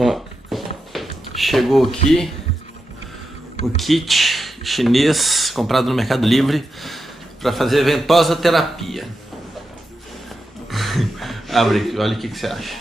Ó, chegou aqui o kit chinês comprado no Mercado Livre para fazer ventosa terapia. Abre aqui, olha o que, que você acha.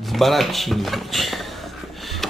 Desbaratinho, gente.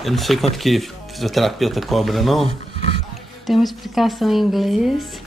Eu não sei quanto que fisioterapeuta cobra, não. Tem uma explicação em inglês.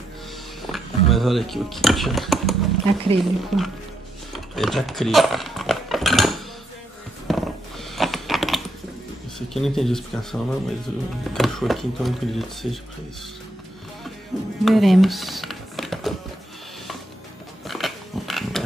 Mas olha aqui o kit. Acrílico. É de acrílico. Isso aqui eu não entendi a explicação, não, mas eu- encaixou aqui, então eu acredito que seja pra isso. Veremos.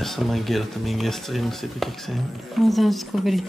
Essa mangueira também extra, eu não sei pra que que serve. Vamos descobrir.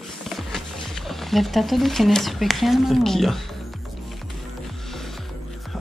Deve estar tudo aqui nesse pequeno manual. Aqui, ó.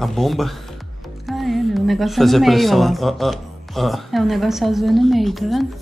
A bomba. Ah, é, o negócio Fazer é no meio, pressão. ó. Ó, ó, ó. É, o negócio azul é no meio, tá vendo?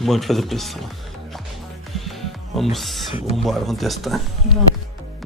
Bom de fazer pressão. Vamos, vamos embora, vamos testar. Vamos.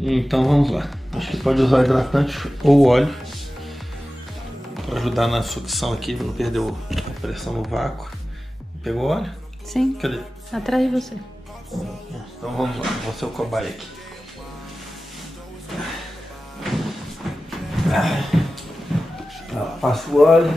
Então vamos lá. Acho que pode usar hidratante ou óleo para ajudar na sucção aqui, não perder o- a pressão no vácuo. Pegou óleo? Sim, Cadê? atrás de você. Então vamos lá, vou ser o cobaia aqui. Ah, Passa o óleo.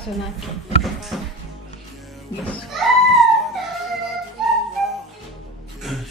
Posicionar aqui. Isso.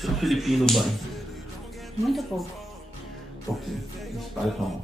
Seu Filipinho no banho. Muito pouco. Pouquinho. Espalha tua mão.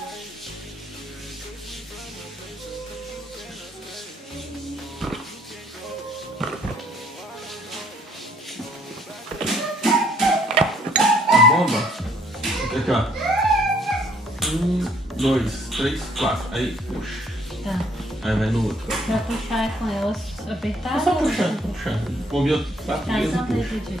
Dois, três, quatro. Aí puxa. Tá. Aí vai no outro. Pra puxar é com elas apertadas? Só puxando, puxando. Bombeou quatro Tá, vezes só e pra puxa. repetir.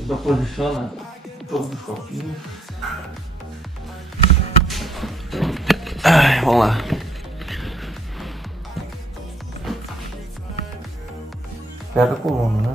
Ainda posiciona todos os copinhos. Ai, vamos lá. Pega a coluna, né?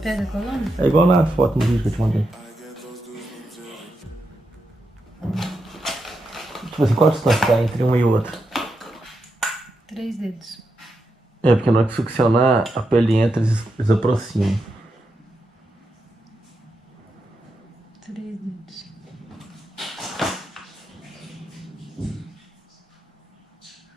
Pega a coluna? É igual na foto no vídeo que eu te mandei. Tipo assim, qual a distância tá entre uma e outra? Três dedos. É, porque na hora que succionar, a pele entra e eles, aproximam. Três dedos.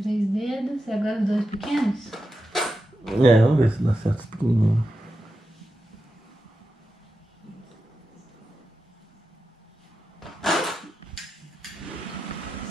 Três dedos e agora os dois pequenos? É, vamos ver se dá certo esse pequenininho.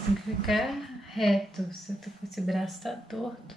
Tem que ficar reto. Se tu- esse braço tá torto.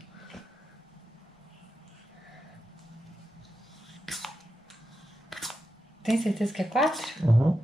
Tem certeza que é quatro? Uhum.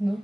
Não.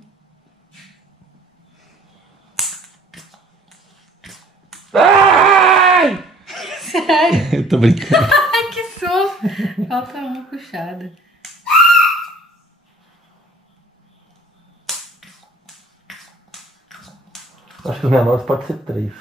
Ai! Sério? Eu tô brincando. Ai, que sofro! Falta uma puxada. Acho que os menores pode ser três.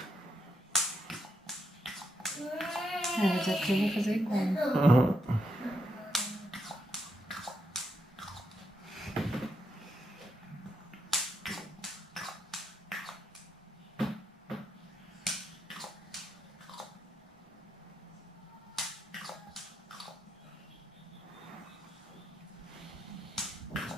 É, mas aqui eu vou fazer igual.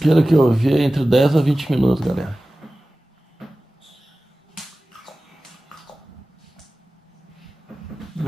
Pelo que eu vi, é entre 10 a 20 minutos, galera.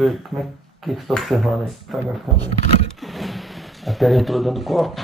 Vê como é que você está observando aí. Pega a câmera. A tela entrou dentro do copo.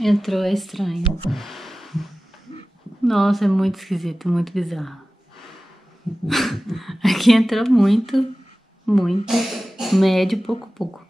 Entrou, é estranho. Nossa, é muito esquisito, muito bizarro. Aqui entrou muito, muito, médio, pouco, pouco.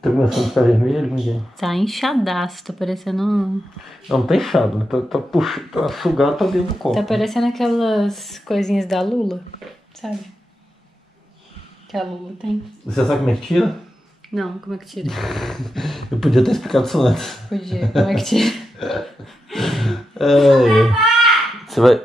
Tá começando a ficar vermelho, ninguém. Tá inchadaço, tá parecendo. um- Não, não tá inchado, né? Tá, tá, puxa, tá sugado pra dentro do copo. Tá parecendo aquelas coisinhas da Lula, sabe? Que a Lula tem. Você sabe como é que tira? Não, como é que tira? Eu podia ter explicado isso antes. Podia, como é que tira? É. Você vai.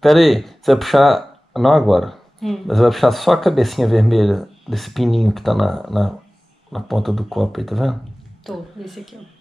Pera aí, você vai puxar. Não agora. Mas você vai puxar só a cabecinha vermelha desse pininho que tá na, na na ponta do copo aí, tá vendo? Tô, esse aqui, ó.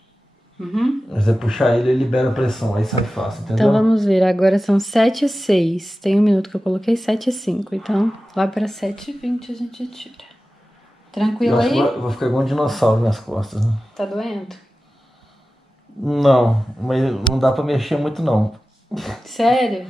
Uhum. Mas é puxar ele, ele libera a pressão, aí sai fácil, entendeu? Então vamos ver, agora são 7 e 6. Tem um minuto que eu coloquei 7 e 5. Então lá pra 7 e 20 a gente tira. Tranquilo eu aí? vai- vai ficar igual um dinossauro nas costas, né? Tá doendo? Não, mas não dá pra mexer muito não. Sério?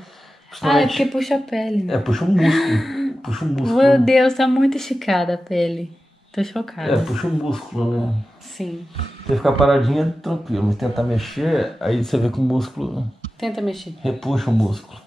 Ah, é porque puxa a pele, né? É, puxa um músculo. Puxa um músculo. Meu Deus, tá muito esticada a pele. Tô chocada. É, puxa um músculo, né? Sim. Você ficar paradinha, tranquilo, mas tentar mexer, aí você vê que o músculo Tenta mexer. repuxa o músculo.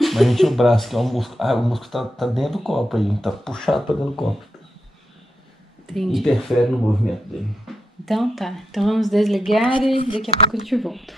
Mas a gente o braço, que é um músculo. Ah, o músculo tá, tá dentro do copo aí, tá puxado pra dentro do copo. Entendi. Interfere no movimento dele. Então tá. Então vamos desligar e daqui a pouco a gente volta.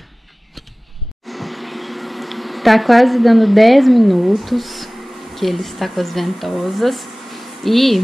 Tá quase dando 10 minutos que ele está com as ventosas. E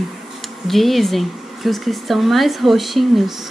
dizem que os que estão mais roxinhos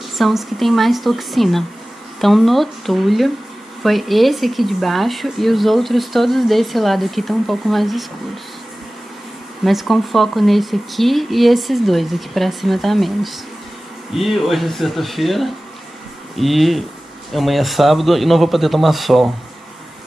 são os que têm mais toxina. Então no tulho foi esse aqui de baixo e os outros todos desse lado aqui estão um pouco mais escuros. Mas com foco nesse aqui e esses dois aqui pra cima tá menos. E hoje é sexta-feira e amanhã é sábado e não vou poder tomar sol.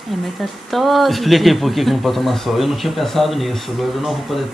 É, mas tá todo. Explica aí por que, que não pode tomar sol. Eu não tinha pensado nisso, agora eu não vou poder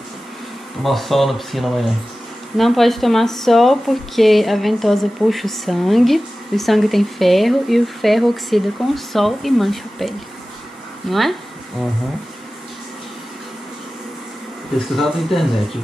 tomar sol na piscina amanhã. Não pode tomar sol porque a ventosa puxa o sangue, o sangue tem ferro e o ferro oxida com o sol e mancha a pele. Não é? Uhum. Pesquisar na internet.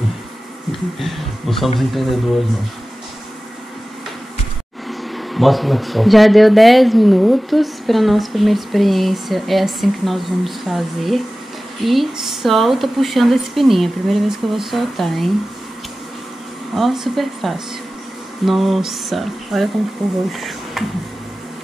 não somos entendedores, não. Mostra como é que solta. Já deu 10 minutos para nossa primeira experiência. É assim que nós vamos fazer. E solta puxando esse pininho. É a primeira vez que eu vou soltar, hein? Ó, super fácil. Nossa, olha como ficou roxo.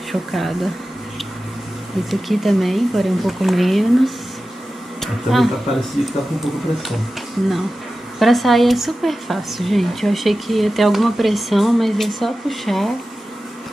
Chocada. Esse aqui também, porém um pouco menos. Também tá parecido que tá com um pouco de pressão. Não. Pra sair é super fácil, gente. Eu achei que ia ter alguma pressão, mas é só puxar.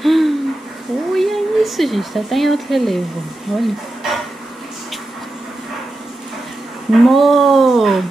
Ui, é isso, gente. Tá até em outro relevo. Olha. Mo!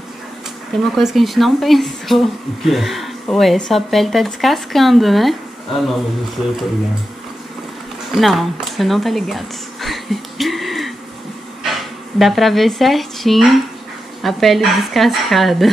Tem uma coisa que a gente não pensou. O quê? Ué, sua pele tá descascando, né? Ah não, mas isso aí eu tô ligado. Não, você não tá ligado. Dá pra ver certinho a pele descascada.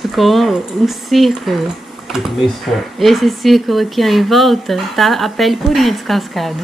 Ficou um círculo. Fico meio só. Esse círculo aqui ó, em volta tá a pele purinha descascada.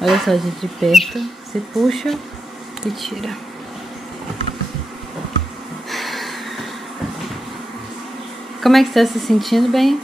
Olha só, gente, de perto. Você puxa e tira. Como é que você tá se sentindo bem?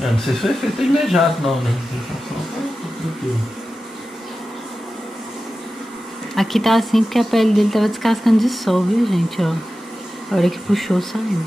Eu não sei se foi efeito imediato não, né? Aqui tá assim porque a pele dele tava descascando de sol, viu, gente? Ó. A hora que puxou, saiu.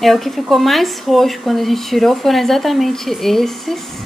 É, o que ficou mais roxo quando a gente tirou foram exatamente esses.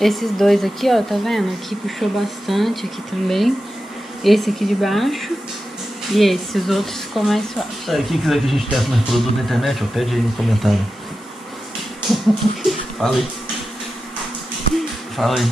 Esses dois aqui, ó, tá vendo? Aqui puxou bastante, aqui também. Esse aqui de baixo. E esse, os outros ficou mais suave. Aí, quem quiser que a gente teste mais produto na internet, ó, pede aí no comentário. Fala aí. Fala aí.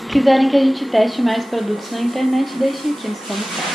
Se quiserem que a gente teste mais produtos na internet, deixem aqui nos comentários.